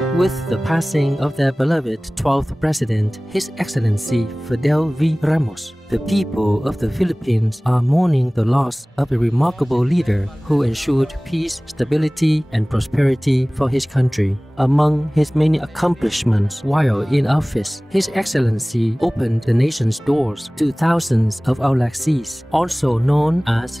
With the passing of their beloved 12th President, His Excellency Fidel V. Ramos, the people of the Philippines are mourning the loss of a remarkable leader who ensured peace, stability, and prosperity for his country. Among his many accomplishments while in office, His Excellency opened the nation's doors to thousands of Aulacese, also known as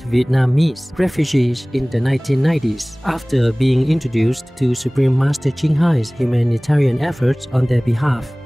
Vietnamese, refugees in the 1990s after being introduced to Supreme Master Ching Hai's humanitarian efforts on their behalf.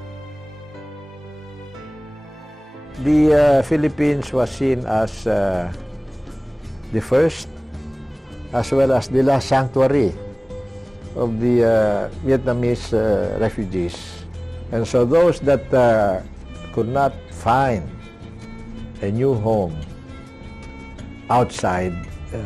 The uh, Philippines was seen as uh, the first as well as the last sanctuary of the uh, Vietnamese uh, refugees. And so those that uh, could not find a new home outside uh,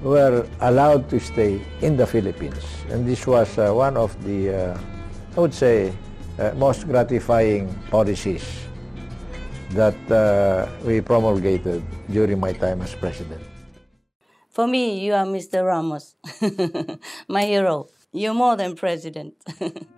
were allowed to stay in the Philippines. And this was uh, one of the, uh, I would say, uh, most gratifying policies that uh, we promulgated during my time as president. For me, you are Mr. Ramos, my hero. You're more than president.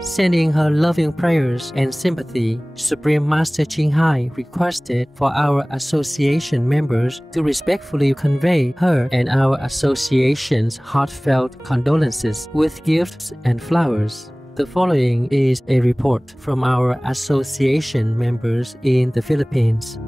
Sending her loving prayers and sympathy, Supreme Master Ching Hai requested for our association members to respectfully convey her and our association's heartfelt condolences with gifts and flowers. The following is a report from our association members in the Philippines.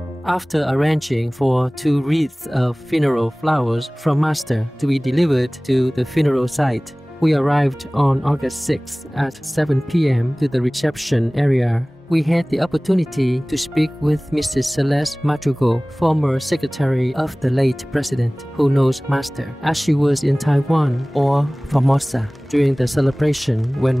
After arranging for two wreaths of funeral flowers from Master to be delivered to the funeral site, we arrived on August 6 at 7 p.m. to the reception area. We had the opportunity to speak with Mrs. Celeste Madrigal, former secretary of the late president, who knows Master, as she was in Taiwan or Formosa during the celebration when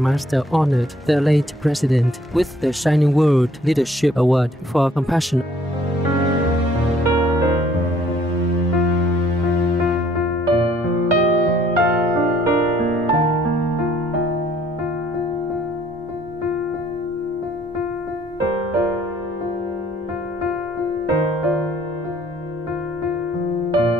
Master honored the late president with the Shining World Leadership Award for Compassion.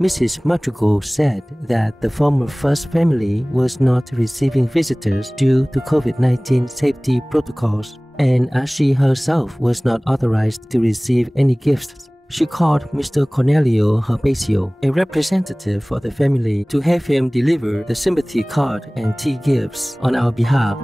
Mrs. Madrigal said that the former First family was not receiving visitors due to COVID 19 safety protocols, and as she herself was not authorized to receive any gifts, she called Mr. Cornelio Herbacio, a representative for the family, to have him deliver the sympathy card and tea gifts on our behalf.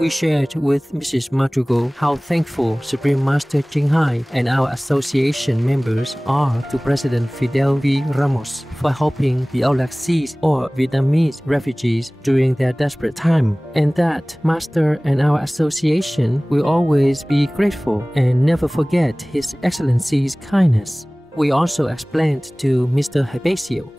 We shared with Mrs. Madrigal how thankful Supreme Master Ching Hai and our association members are to President Fidel V. Ramos for helping the Aulacese or Vietnamese refugees during their desperate time, and that Master and our association will always be grateful and never forget His Excellency's kindness. We also explained to Mr. Herbacio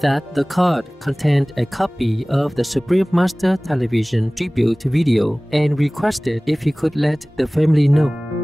that the card contained a copy of the Supreme Master television tribute video and requested if he could let the family know.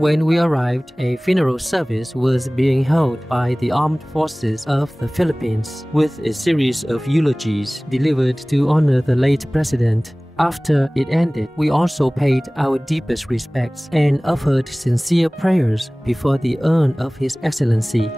When we arrived, a funeral service was being held by the Armed Forces of the Philippines with a series of eulogies delivered to honor the late president. After it ended, we also paid our deepest respects and offered sincere prayers before the urn of His Excellency.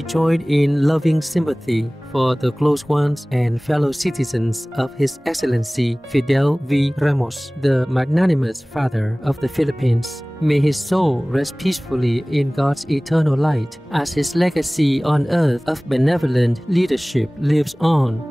We joined in loving sympathy for the close ones and fellow citizens of His Excellency Fidel V. Ramos, the magnanimous father of the Philippines. May his soul rest peacefully in God's eternal light as his legacy on earth of benevolent leadership lives on